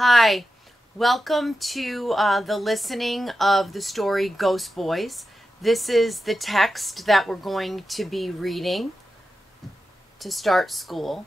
Hi, welcome to uh, the listening of the story Ghost Boys. This is the text that we're going to be reading to start school.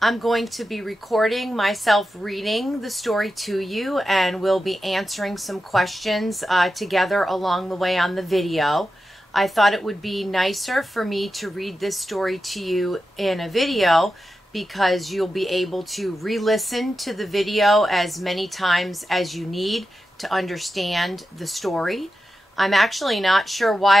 I'm going to be recording myself reading the story to you, and we'll be answering some questions uh, together along the way on the video. I thought it would be nicer for me to read this story to you in a video because you'll be able to re listen to the video as many times as you need to understand the story. I'm actually not sure why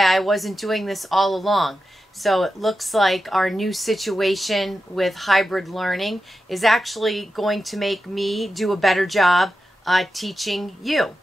I wasn't doing this all along. So it looks like our new situation with hybrid learning is actually going to make me do a better job uh, teaching you.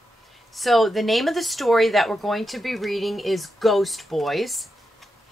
So the name of the story that we're going to be reading is Ghost Boys.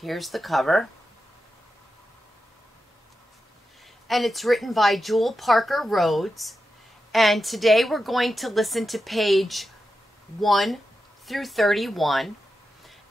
Here's the cover. And it's written by Jewell Parker Rhodes. And today we're going to listen to page 1 through 31.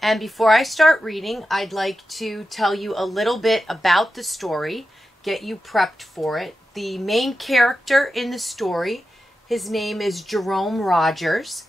And before I start reading, I'd like to tell you a little bit about the story, get you prepped for it. The main character in the story, his name is Jerome Rogers,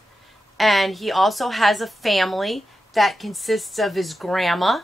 and he also has a family that consists of his grandma,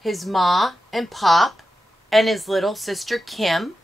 his ma and pop, and his little sister Kim.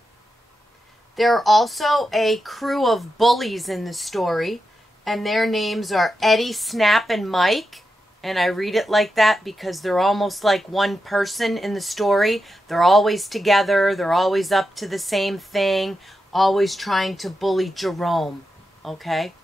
There are also a crew of bullies in the story and their names are Eddie, Snap, and Mike. And I read it like that because they're almost like one person in the story. They're always together, they're always up to the same thing, always trying to bully Jerome. Okay?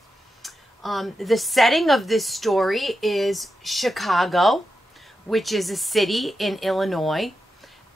Um, the setting of this story is Chicago, which is a city in Illinois.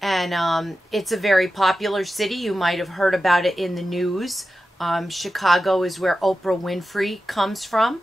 And um, it's a very popular city. You might have heard about it in the news. Um, Chicago is where Oprah Winfrey comes from.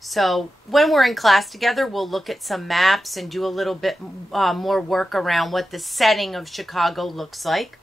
So when we're in class together, we'll look at some maps and do a little bit uh, more work around what the setting of Chicago looks like.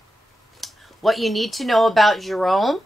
What you need to know about Jerome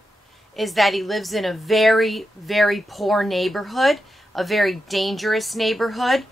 is that he lives in a very, very poor neighborhood, a very dangerous neighborhood,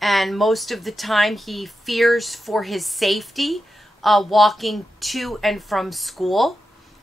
and most of the time he fears for his safety uh, walking to and from school.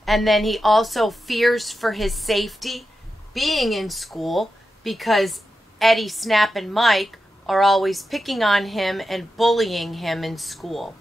And then he also fears for his safety being in school because Eddie, Snap, and Mike are always picking on him and bullying him in school.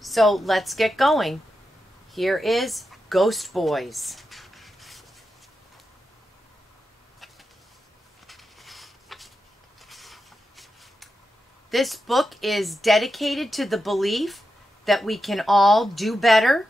So let's get going. Here is Ghost Boys. This book is dedicated to the belief that we can all do better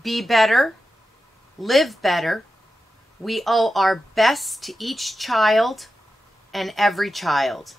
be better, live better. We owe our best to each child and every child.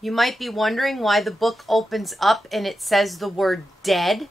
You might be wondering why the book opens up and it says the word dead.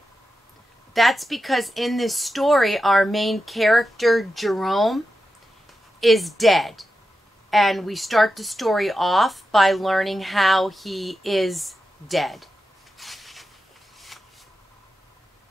That's because in this story, our main character, Jerome, is dead and we start the story off by learning how he is dead.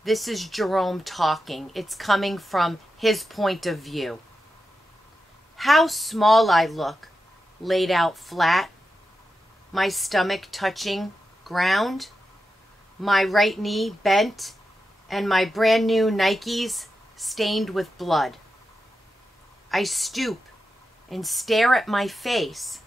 This is Jerome talking. It's coming from his point of view. How small I look, laid out flat, my stomach touching ground, my right knee bent, and my brand new Nikes stained with blood. I stoop and stare at my face.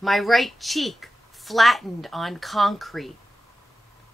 My right cheek flattened on concrete.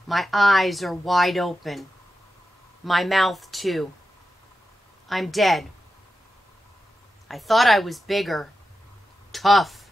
My eyes are wide open. My mouth, too. I'm dead. I thought I was bigger, tough.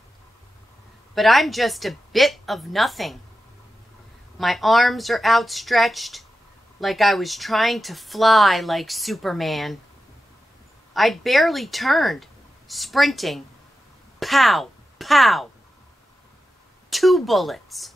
But I'm just a bit of nothing. My arms are outstretched like I was trying to fly like Superman. I'd barely turned sprinting. Pow, pow. Two bullets.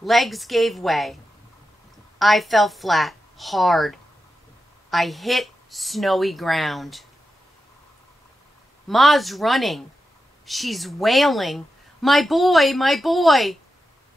Legs gave way. I fell flat, hard. I hit snowy ground. Ma's running. She's wailing. My boy, my boy.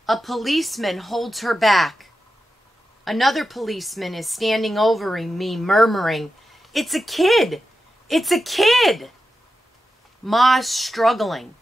A policeman holds her back. Another policeman is standing over me, murmuring, It's a kid! It's a kid! Ma's struggling.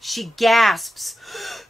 She gasps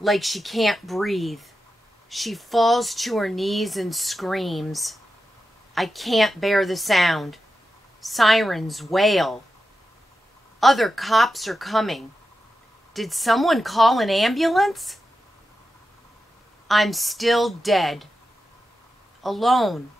like she can't breathe. She falls to her knees and screams. I can't bear the sound. Sirens wail. Other cops are coming. Did someone call an ambulance? I'm still dead. Alone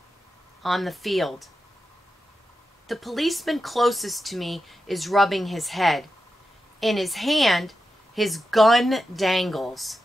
on the field. The policeman closest to me is rubbing his head. In his hand, his gun dangles.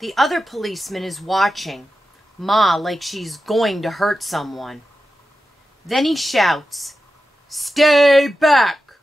The other policeman is watching, Ma like she's going to hurt someone. Then he shouts, Stay back!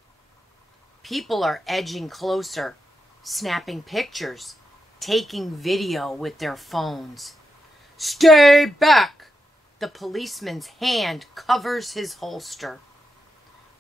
People are edging closer, snapping pictures, taking video with their phones. Stay back! The policeman's hand covers his holster.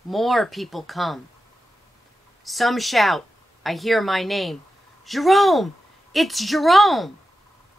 More people come. Some shout. I hear my name. Jerome! It's Jerome!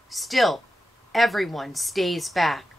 Still, everyone stays back.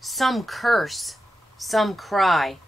Some curse. Some cry.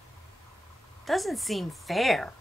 Doesn't seem fair.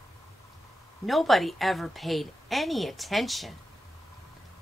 Nobody ever paid any attention.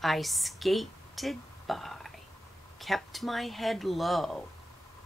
I skated by, kept my head low.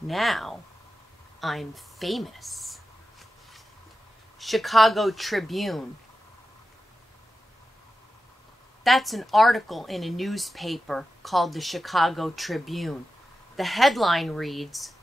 Now I'm famous. Chicago Tribune. That's an article in a newspaper called the Chicago Tribune. The headline reads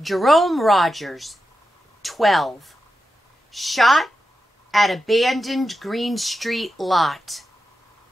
Jerome Rogers, 12, shot at abandoned Green Street lot.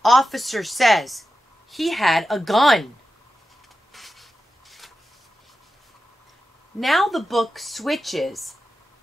Officer says he had a gun. Now the book switches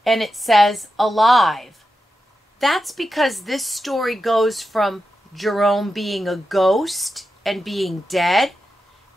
and it says alive. That's because this story goes from Jerome being a ghost and being dead,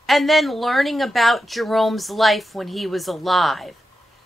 and then learning about Jerome's life when he was alive.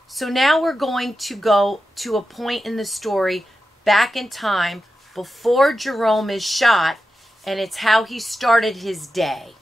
So now we're going to go to a point in the story back in time before Jerome is shot, and it's how he started his day.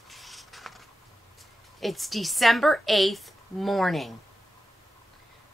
It's December 8th morning.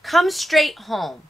Come straight home.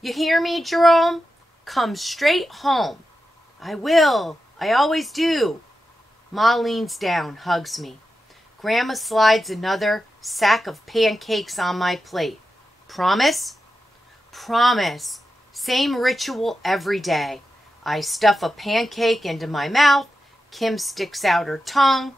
You hear me, Jerome? Come straight home. I will. I always do. Ma leans down, hugs me. Grandma slides another sack of pancakes on my plate. Promise? Promise. Same ritual every day. I stuff a pancake into my mouth. Kim sticks out her tongue.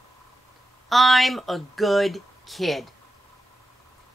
I'm a good kid.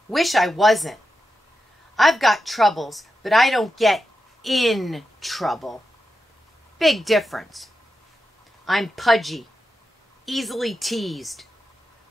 Wish I wasn't. I've got troubles, but I don't get in trouble. Big difference. I'm pudgy, easily teased.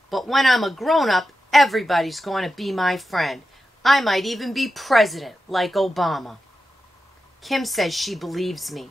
But when I'm a grown up, everybody's going to be my friend. I might even be president, like Obama. Kim says she believes me.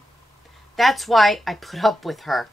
That's why I put up with her.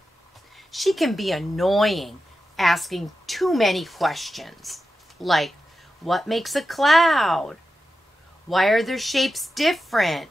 She can be annoying, asking too many questions. Like, what makes a cloud? Why are their shapes different?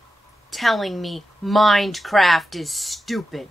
Telling me Minecraft is stupid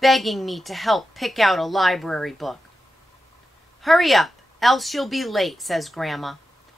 begging me to help pick out a library book. Hurry up, else you'll be late, says Grandma.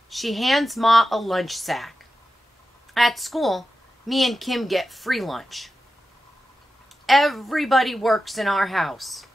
She hands Ma a lunch sack. At school, me and Kim get free lunch. Everybody works in our house.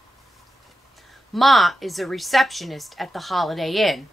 Ma is a receptionist at the Holiday Inn.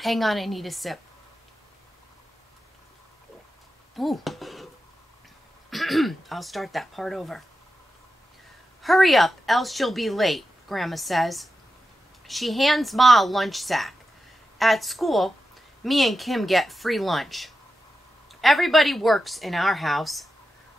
Hang on, I need a sip. Ooh. I'll start that part over. Hurry up, else you'll be late, Grandma says. She hands Ma a lunch sack. At school, me and Kim get free lunch. Everybody works in our house.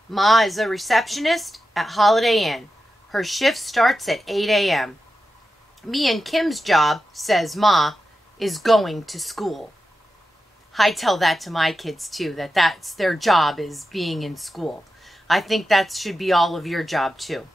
Ma is a receptionist at Holiday Inn. Her shift starts at 8 a.m. Me and Kim's job, says Ma, is going to school. I tell that to my kids too, that that's their job is being in school. I think that should be all of your job too.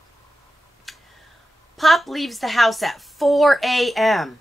Pop leaves the house at 4 a.m.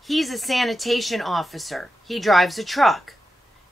He's a sanitation officer. He drives a truck.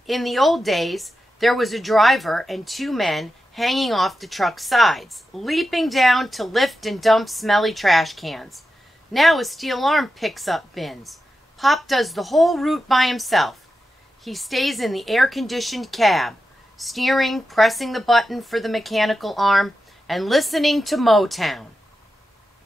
In the old days, there was a driver and two men hanging off the truck's sides, leaping down to lift and dump smelly trash cans. Now a steel arm picks up bins. Pop does the whole route by himself. He stays in the air conditioned cab, steering, pressing the button for the mechanical arm, and listening to Motown.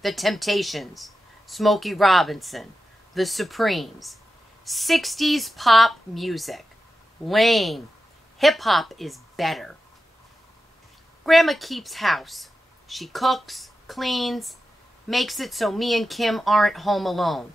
The Temptations, Smokey Robinson, the Supremes. 60s pop music. Lame. Hip hop is better. Grandma keeps house. She cooks, cleans, makes it so me and Kim aren't home alone.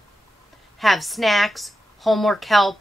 Have snacks, homework help,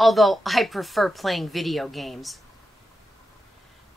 although I prefer playing video games.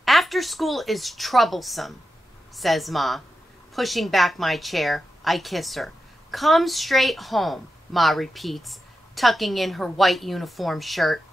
After school is troublesome, says Ma. Pushing back my chair, I kiss her. Come straight home, Ma repeats, tucking in her white uniform shirt.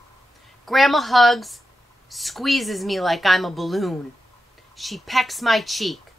Grandma hugs, squeezes me like I'm a balloon. She pecks my cheek.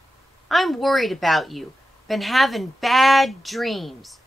I'm worried about you. Been having bad dreams.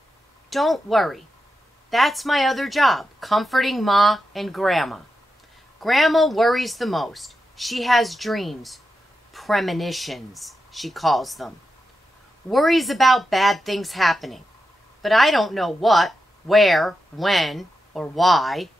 Don't worry. That's my other job, comforting Ma and Grandma. Grandma worries the most. She has dreams, premonitions, she calls them. Worries about bad things happening. But I don't know what, where, when, or why.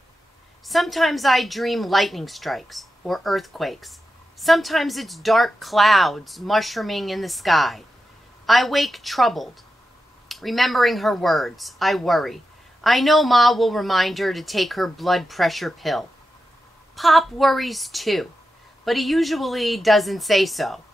Sometimes I dream lightning strikes or earthquakes. Sometimes it's dark clouds mushrooming in the sky. I wake troubled. Remembering her words, I worry. I know Ma will remind her to take her blood pressure pill. Pop worries too but he usually doesn't say so.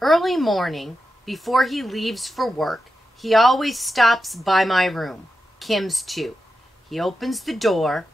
Early morning, before he leaves for work, he always stops by my room, Kim's too. He opens the door.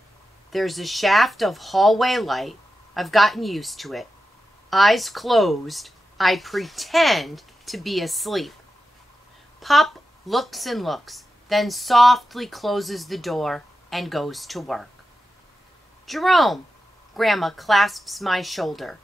There's a shaft of hallway light. I've gotten used to it. Eyes closed, I pretend to be asleep. Pop looks and looks, then softly closes the door and goes to work. Jerome, Grandma clasps my shoulder.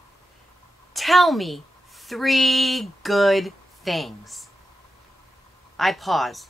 Tell me three good things. I pause.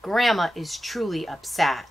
Grandma is truly upset.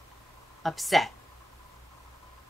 Upset.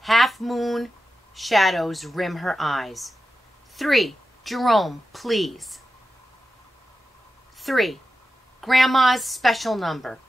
Half moon shadows rim her eyes. Three. Jerome, please. Three. Grandma's special number.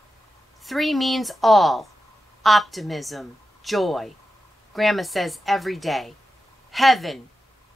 Three means all. Optimism, joy. Grandma says every day. Heaven,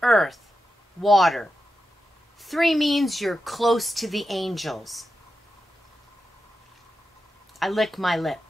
earth, water. Three means you're close to the angels. I lick my lip.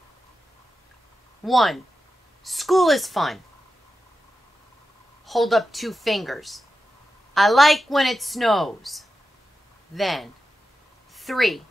One, school is fun. Hold up two fingers. I like when it snows. Then, three,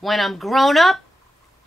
when I'm grown up,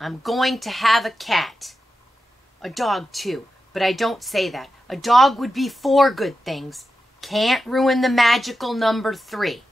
I'm going to have a cat. A dog too, but I don't say that. A dog would be four good things, can't ruin the magical number three.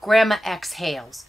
Grandma exhales.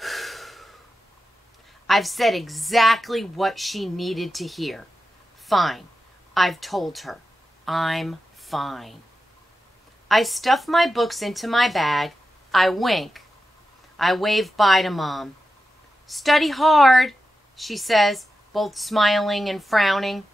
I've said exactly what she needed to hear. Fine. I've told her. I'm fine. I stuff my books into my bag. I wink. I wave bye to Mom. Study hard, she says, both smiling and frowning.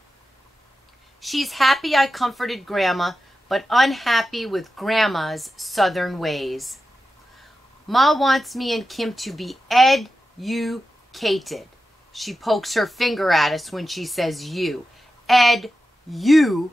She's happy I comforted Grandma but unhappy with Grandma's southern ways. Ma wants me and Kim to be ed-you-cated. She pokes her finger at us when she says you. Ed, you,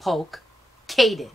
poke, cated,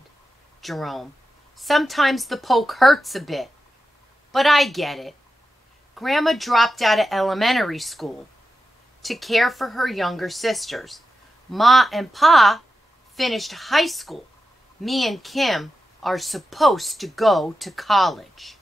Jerome. Sometimes the poke hurts a bit, but I get it. Grandma dropped out of elementary school to care for her younger sisters. Ma and Pa finished high school me and Kim are supposed to go to college.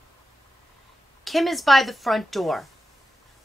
Kim is by the front door,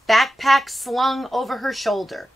backpack slung over her shoulder.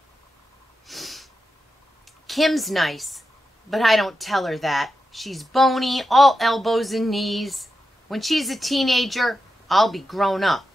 Kim's nice, but I don't tell her that. She's bony, all elbows and knees. When she's a teenager, I'll be grown up.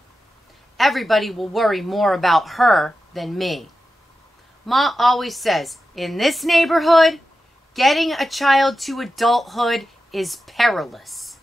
Everybody will worry more about her than me. Ma always says, in this neighborhood, Getting a child to adulthood is perilous.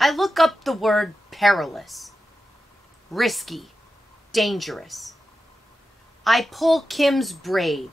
I look up the word perilous. Risky. Dangerous. I pull Kim's braid.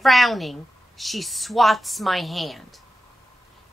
Frowning, she swats my hand.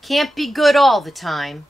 Can't be good all the time.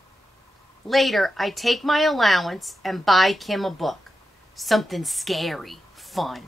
Later, I take my allowance and buy Kim a book. Something scary, fun.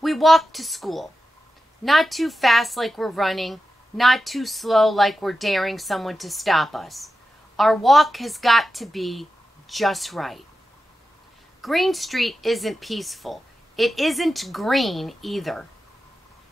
We walk to school. Not too fast like we're running, not too slow like we're daring someone to stop us. Our walk has got to be just right. Green Street isn't peaceful. It isn't green either.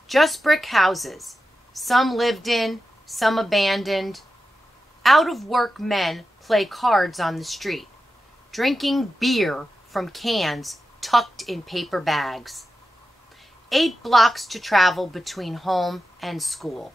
Just brick houses, some lived in, some abandoned. Out of work men play cards on the street, drinking beer from cans tucked in paper bags. Eight blocks to travel between home and school.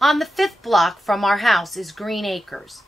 On the fifth block from our house is Green Acres.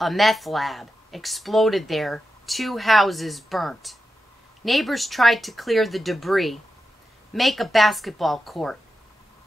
A meth lab exploded there, two houses burnt. Neighbors tried to clear the debris, make a basketball court.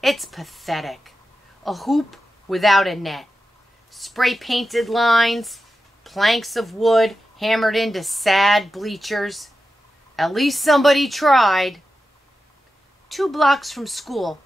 It's pathetic. A hoop without a net. Spray painted lines, planks of wood hammered into sad bleachers. At least somebody tried. Two blocks from school,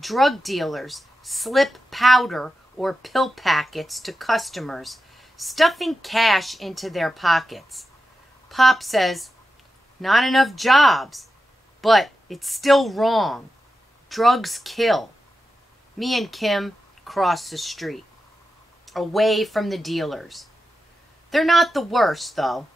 drug dealers slip powder or pill packets to customers, stuffing cash into their pockets. Pop says, not enough jobs, but it's still wrong. Drugs kill. Me and Kim cross the street, away from the dealers. They're not the worst, though.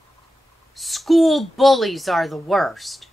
School bullies are the worst.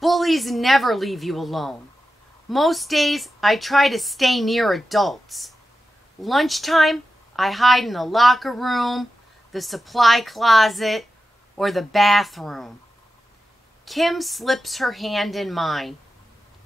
Bullies never leave you alone. Most days, I try to stay near adults. Lunchtime, I hide in the locker room, the supply closet, or the bathroom. Kim slips her hand in mine.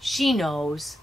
She knows.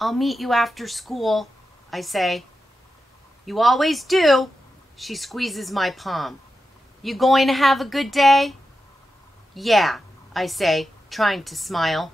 I'll meet you after school, I say. You always do. She squeezes my palm. You going to have a good day? Yeah, I say, trying to smile,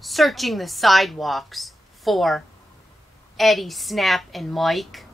searching the sidewalks for Eddie, Snap, and Mike.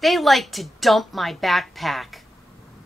They like to dump my backpack,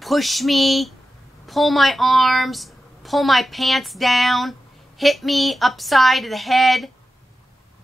push me, pull my arms, pull my pants down, hit me upside the head.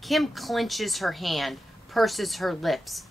Kim clenches her hand, purses her lips.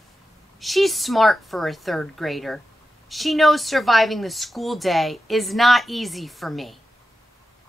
She's smart for a third grader. She knows surviving the school day is not easy for me.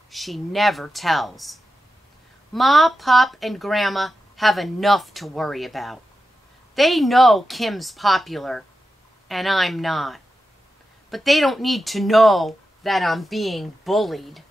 She never tells. Ma, Pop, and Grandma have enough to worry about. They know Kim's popular, and I'm not. But they don't need to know that I'm being bullied.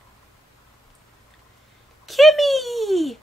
Kimmy!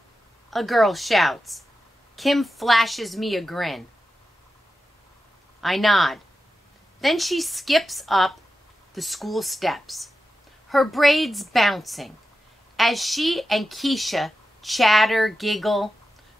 A girl shouts. Kim flashes me a grin. I nod. Then she skips up the school steps, her braids bouncing, as she and Keisha chatter, giggle,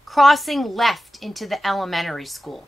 crossing left into the elementary school.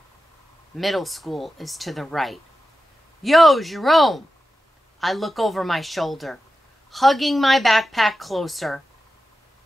Middle school is to the right. Yo, Jerome! I look over my shoulder, hugging my backpack closer.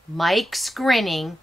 Mike's grinning,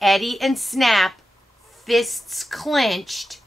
Eddie and Snap, fists clenched,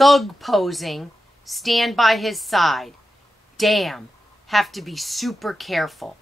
thug posing, stand by his side. Damn, have to be super careful.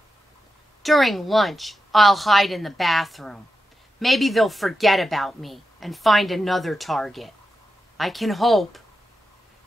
During lunch, I'll hide in the bathroom. Maybe they'll forget about me and find another target. I can hope.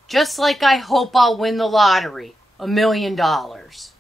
Just like I hope I'll win the lottery a million dollars.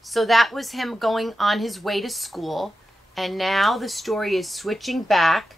So that was him going on his way to school. And now the story is switching back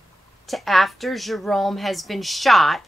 to after Jerome has been shot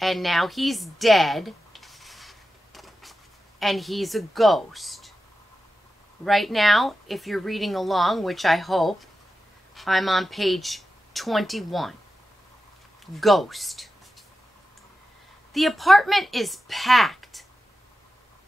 and now he's dead and he's a ghost. Right now, if you're reading along, which I hope, I'm on page 21. Ghost. The apartment is packed.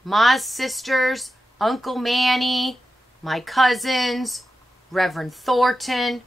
Ma's sisters, Uncle Manny, my cousins, Reverend Thornton.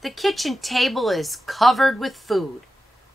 The kitchen table is covered with food.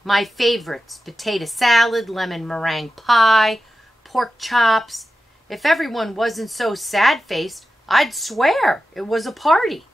My favorites potato salad, lemon meringue pie, pork chops. If everyone wasn't so sad faced, I'd swear it was a party.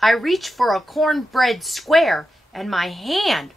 I reach for a cornbread square and my hand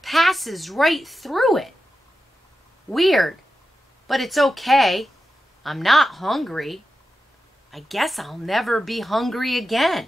passes right through it. Weird, but it's okay. I'm not hungry. I guess I'll never be hungry again.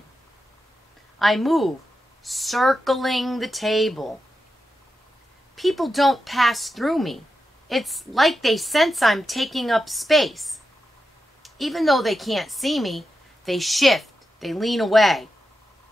I move, circling the table. People don't pass through me. It's like they sense I'm taking up space. Even though they can't see me, they shift, they lean away.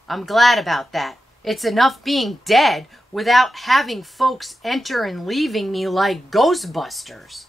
I'm glad about that. It's enough being dead without having folks enter and leaving me like Ghostbusters.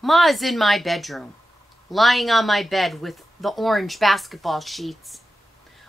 Ma is in my bedroom, lying on my bed with the orange basketball sheets.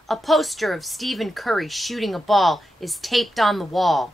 A poster of Stephen Curry shooting a ball is taped on the wall.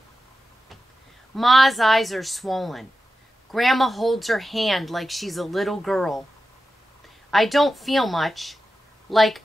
Ma's eyes are swollen. Grandma holds her hand like she's a little girl. I don't feel much, like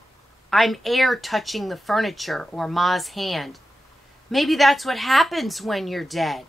I'm air touching the furniture or Ma's hand. Maybe that's what happens when you're dead.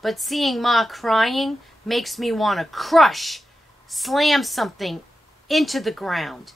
But seeing Ma crying makes me want to crush, slam something into the ground.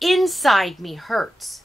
Inside me hurts.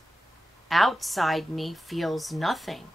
Outside me feels nothing.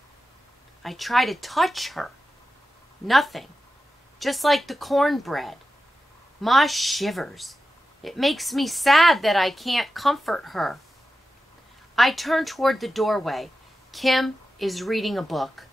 I try to touch her. Nothing. Just like the cornbread. Ma shivers. It makes me sad that I can't comfort her. I turn toward the doorway. Kim is reading a book.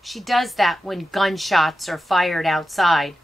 She does that when gunshots are fired outside.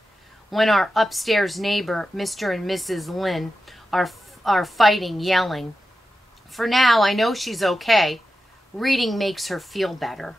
When our upstairs neighbor, Mr. and Mrs. Lynn, are, are fighting, yelling. For now, I know she's okay. Reading makes her feel better.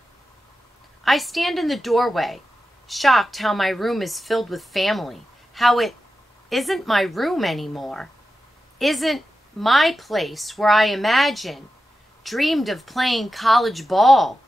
I stand in the doorway, shocked how my room is filled with family, how it isn't my room anymore, isn't my place where I imagine, dreamed of playing college ball,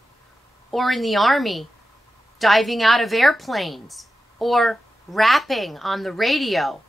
or in the army, diving out of airplanes, or rapping on the radio,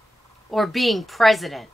or being president.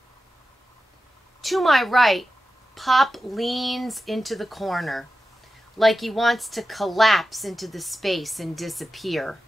To my right, Pop leans into the corner like he wants to collapse into the space and disappear.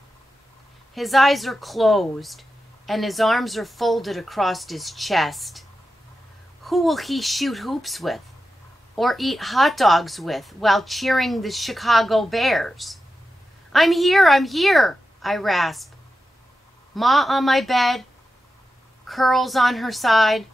His eyes are closed and his arms are folded across his chest. Who will he shoot hoops with or eat hot dogs with while cheering the Chicago Bears? I'm here, I'm here, I rasp. Ma on my bed, curls on her side,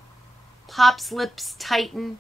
Pop's lips tighten.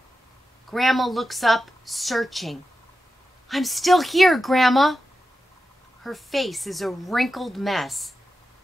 Grandma looks up, searching. I'm still here, Grandma. Her face is a wrinkled mess.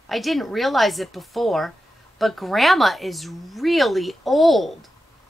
I didn't realize it before, but Grandma is really old.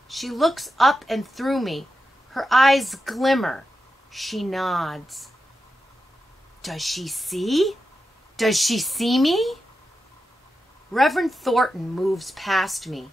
She looks up and through me. Her eyes glimmer. She nods. Does she see? Does she see me? Reverend Thornton moves past me.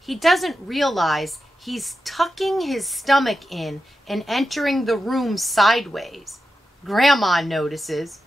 He doesn't realize he's tucking his stomach in and entering the room sideways. Grandma notices.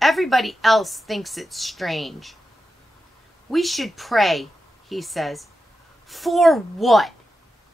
Everybody else thinks it's strange. We should pray, he says. For what?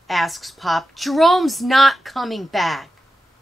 asks Pop. Jerome's not coming back.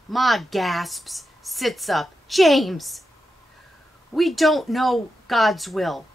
Ma gasps, sits up. James! We don't know God's will.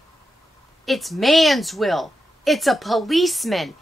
It's man's will. It's a policeman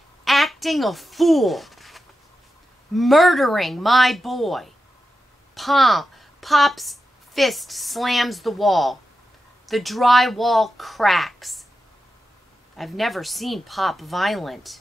acting a fool, murdering my boy. Pom, Pop's fist slams the wall. The drywall cracks. I've never seen Pop violent.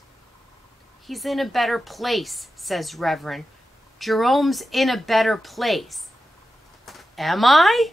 He's in a better place, says Reverend. Jerome's in a better place. Am I?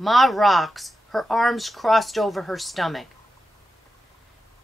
Ma rocks, her arms crossed over her stomach.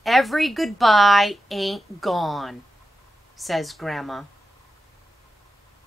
Every goodbye ain't gone, says Grandma.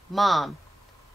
Mom,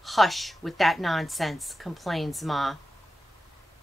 hush with that nonsense, complains Ma.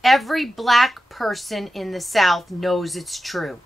Every black person in the South knows it's true.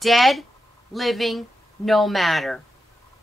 Dead, living, no matter.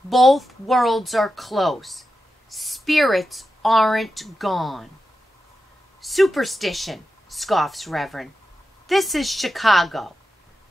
Both worlds are close. Spirits aren't gone. Superstition, scoffs Reverend. This is Chicago.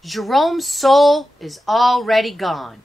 Jerome's soul is already gone.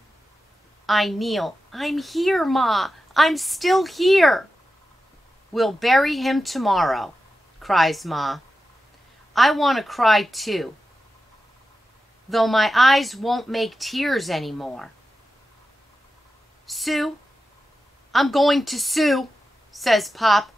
I kneel. I'm here, Ma. I'm still here. We'll bury him tomorrow, cries Ma. I want to cry too, though my eyes won't make tears anymore. Sue, I'm going to sue, says Pop.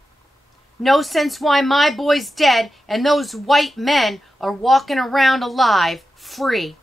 No sense why my boy's dead and those white men are walking around alive free.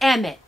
Emmett.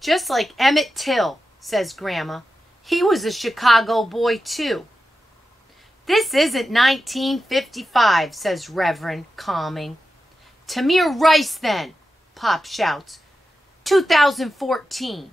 Just like Emmett Till, says Grandma. He was a Chicago boy, too. This isn't 1955, says Reverend, calming. Tamir Rice, then, Pop shouts. 2014.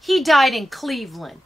He died in Cleveland.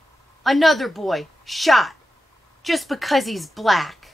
Another boy shot just because he's black.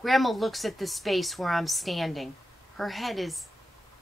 Grandma looks at the space where I'm standing. Her head is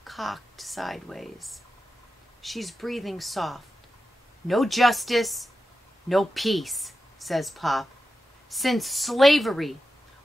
cocked sideways. She's breathing soft. No justice, no peace, says Pop. Since slavery,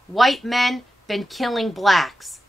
white men been killing blacks.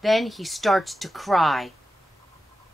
Then he starts to cry.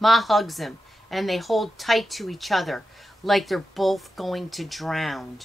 Ma hugs him, and they hold tight to each other like they're both going to drown.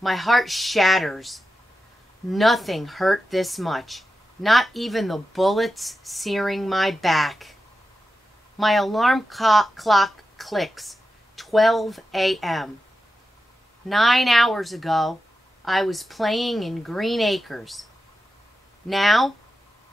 My heart shatters. Nothing hurt this much, not even the bullets searing my back. My alarm clock clicks. 12 a.m. Nine hours ago, I was playing in Green Acres. Now,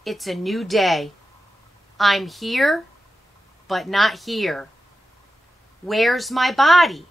it's a new day. I'm here, but not here. Where's my body?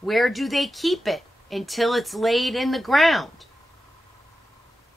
Where do they keep it until it's laid in the ground?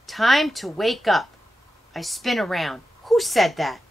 Time to wake up. I spin around. Who said that?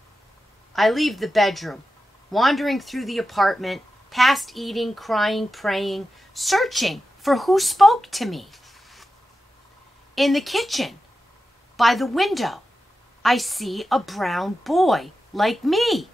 I leave the bedroom, wandering through the apartment, past eating, crying, praying, searching for who spoke to me. In the kitchen, by the window, I see a brown boy like me.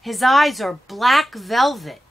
His eyes are black velvet.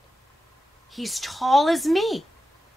He's tall as me.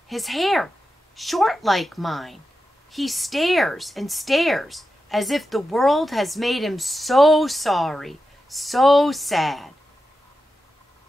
His hair short like mine. He stares and stares as if the world has made him so sorry, so sad.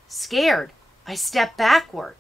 Scared, I step backward.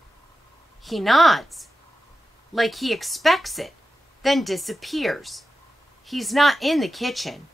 He nods, like he expects it, then disappears. He's not in the kitchen.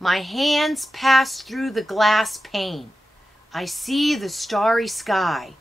My hands pass through the glass pane. I see the starry sky,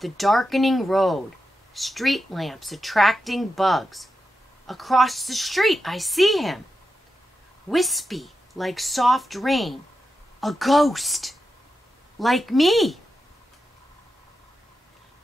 the darkening road, street lamps attracting bugs. Across the street, I see him, wispy like soft rain, a ghost, like me.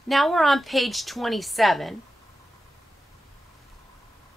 Now we're on page 27.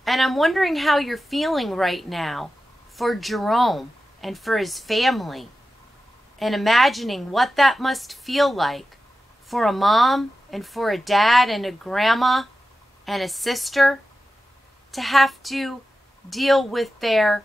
And I'm wondering how you're feeling right now for Jerome and for his family. And imagining what that must feel like for a mom and for a dad and a grandma and a sister to have to deal with their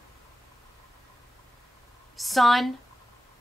son,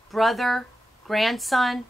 brother, grandson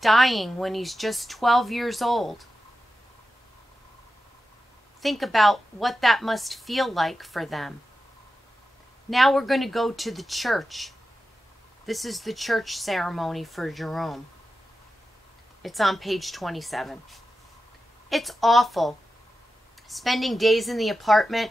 dying when he's just 12 years old. Think about what that must feel like for them. Now we're going to go to the church. This is the church ceremony for Jerome. It's on page 27. It's awful. Spending days in the apartment,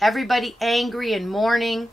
everybody angry and mourning,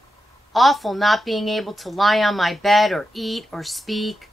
awful not being able to lie on my bed or eat or speak.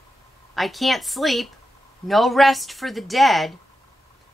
I can't sleep, no rest for the dead.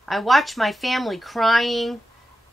I watch my family crying,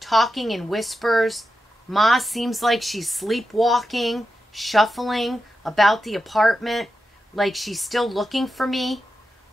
talking in whispers. Ma seems like she's sleepwalking, shuffling about the apartment, like she's still looking for me.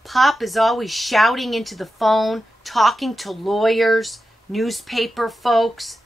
Pop is always shouting into the phone, talking to lawyers, newspaper folks.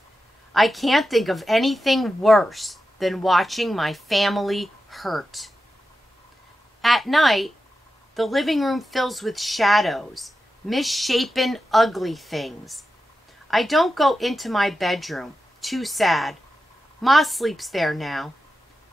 I can't think of anything worse than watching my family hurt. At night, the living room fills with shadows, misshapen, ugly things. I don't go into my bedroom, too sad. Ma sleeps there now.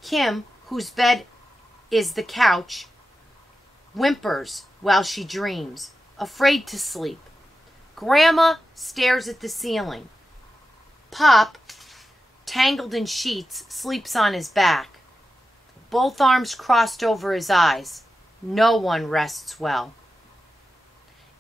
Kim, whose bed is the couch, whimpers while she dreams, afraid to sleep. Grandma stares at the ceiling. Pop, tangled in sheets, sleeps on his back, both arms crossed over his eyes. No one rests well.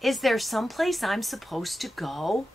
Is there some place I'm supposed to go?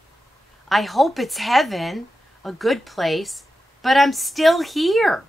I hope it's heaven, a good place, but I'm still here,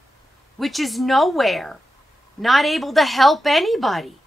which is nowhere, not able to help anybody.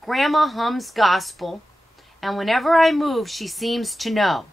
Grandma hums gospel, and whenever I move, she seems to know.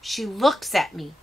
She looks at me,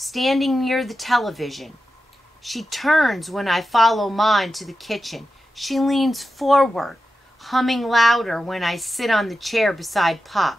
standing near the television. She turns when I follow Ma into the kitchen. She leans forward, humming louder when I sit on the chair beside Pop.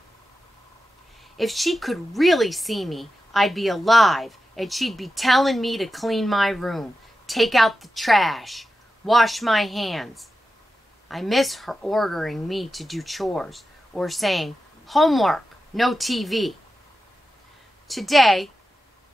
If she could really see me, I'd be alive, and she'd be telling me to clean my room, take out the trash, wash my hands. I miss her ordering me to do chores or saying, homework, no TV. Today,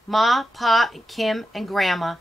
Ma, Pa, Kim, and Grandma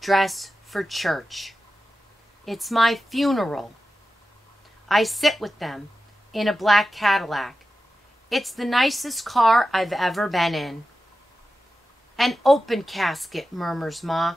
dress for church. It's my funeral. I sit with them in a black Cadillac. It's the nicest car I've ever been in. An open casket, murmurs Ma.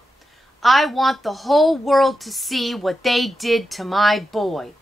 I want the whole world to see what they did to my boy.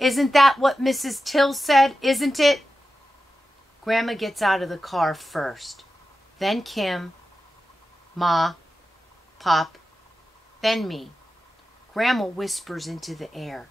Isn't that what Mrs. Till said, isn't it? Grandma gets out of the car first, then Kim, Ma, Pop, then me. Grandma whispers into the air.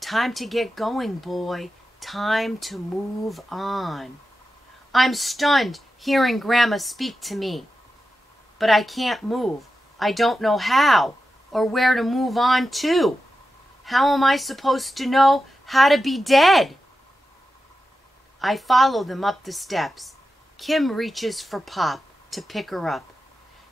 Time to get going, boy. Time to move on. I'm stunned hearing Grandma speak to me. But I can't move. I don't know how or where to move on to. How am I supposed to know how to be dead? I follow them up the steps. Kim reaches for Pop to pick her up.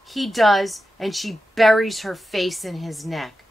He does, and she buries her face in his neck.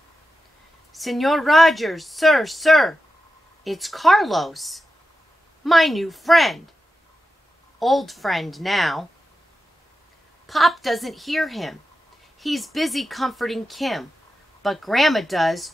Senor Rogers, sir, sir, it's Carlos, my new friend. Old friend now. Pop doesn't hear him. He's busy comforting Kim, but Grandma does.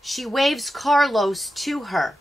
She waves Carlos to her.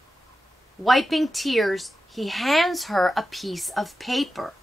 Wiping tears, he hands her a piece of paper.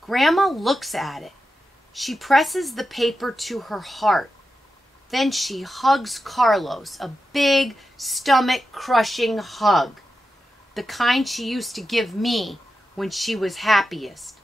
Grandma looks at it. She presses the paper to her heart. Then she hugs Carlos, a big, stomach crushing hug, the kind she used to give me when she was happiest.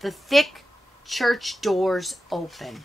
The thick church doors open.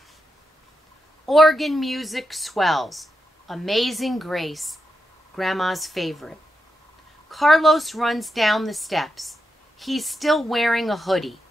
Organ music swells. Amazing Grace, Grandma's favorite. Carlos runs down the steps. He's still wearing a hoodie.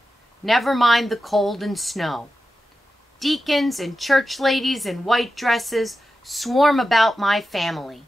Never mind the cold and snow. Deacons and church ladies in white dresses swarm about my family,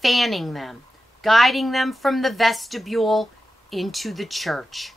fanning them, guiding them from the vestibule into the church.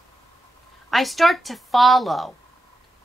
I start to follow.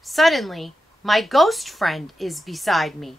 Suddenly, my ghost friend is beside me.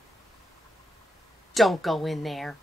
Don't go in there.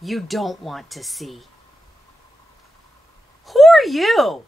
You don't want to see. Who are you?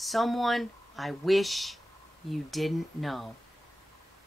Someone I wish you didn't know.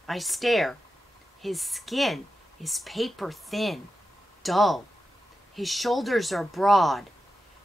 I stare. His skin is paper thin, dull. His shoulders are broad.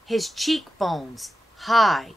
His cheekbones high.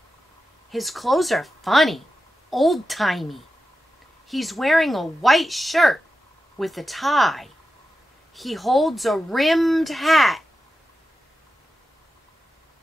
His clothes are funny, old timey. He's wearing a white shirt with a tie. He holds a rimmed hat.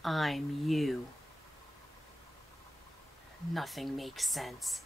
I'm you. Nothing makes sense.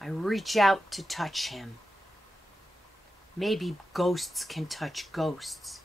I reach out to touch him. Maybe ghosts can touch ghosts.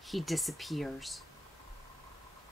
He disappears.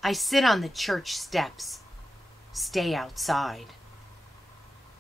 I sit on the church steps. Stay outside.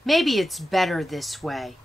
Maybe it's better this way.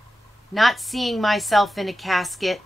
Not seeing myself in a casket.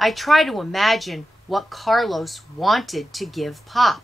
I try to imagine what Carlos wanted to give Pop.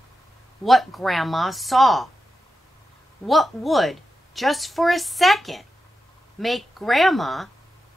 What Grandma saw. What would just for a second make grandma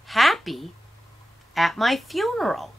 happy at my funeral.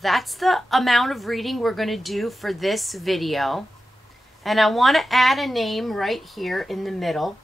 That's the amount of reading we're going to do for this video. And I want to add a name right here in the middle.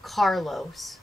Carlos.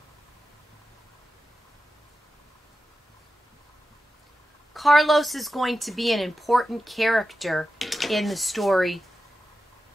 Carlos is going to be an important character in the story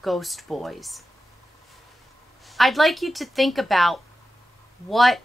Ghost Boys. I'd like you to think about what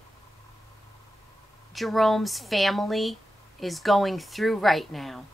Jerome's family is going through right now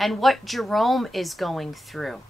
and what Jerome is going through.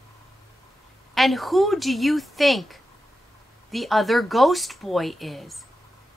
And who do you think the other ghost boy is?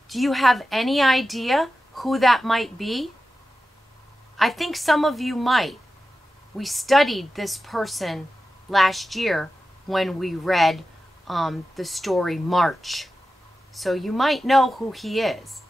Do you have any idea who that might be? I think some of you might. We studied this person last year when we read um, the story March. So you might know who he is.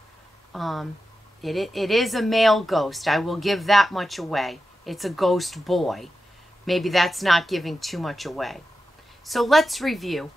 Um, it, it is a male ghost. I will give that much away. It's a ghost boy. Maybe that's not giving too much away. So let's review.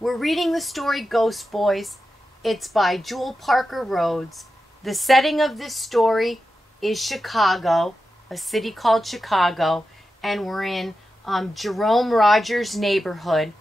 We're reading the story Ghost Boys. It's by Jewell Parker Rhodes. The setting of this story is Chicago, a city called Chicago, and we're in um, Jerome Rogers' neighborhood.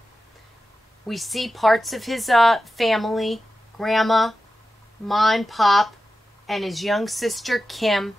We see parts of his uh, family, grandma, ma and pop, and his young sister Kim.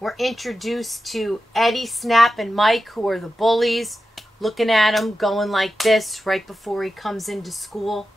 we're introduced to Eddie, Snap, and Mike, who are the bullies, looking at him going like this right before he comes into school.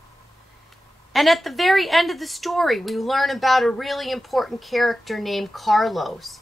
And at the very end of the story, we learn about a really important character named Carlos,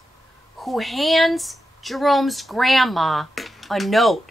who hands Jerome's grandma a note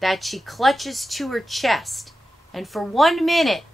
that she clutches to her chest. And for one minute,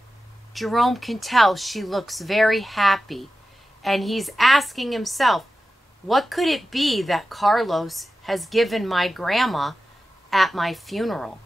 Jerome can tell she looks very happy. And he's asking himself, what could it be that Carlos has given my grandma at my funeral?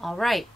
All right.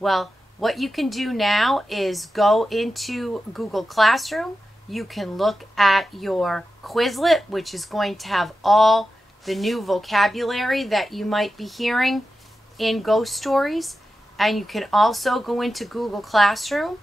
Well, what you can do now is go into Google Classroom. You can look at your Quizlet, which is going to have all the new vocabulary that you might be hearing in ghost stories. And you can also go into Google Classroom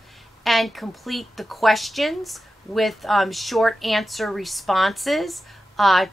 and complete the questions with um, short answer responses, uh,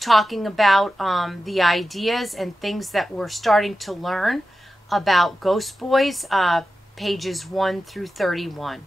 talking about um, the ideas and things that we're starting to learn about Ghost Boys, uh, pages 1 through 31.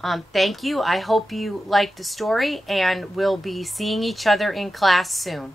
Um, thank you. I hope you liked the story, and we'll be seeing each other in class soon.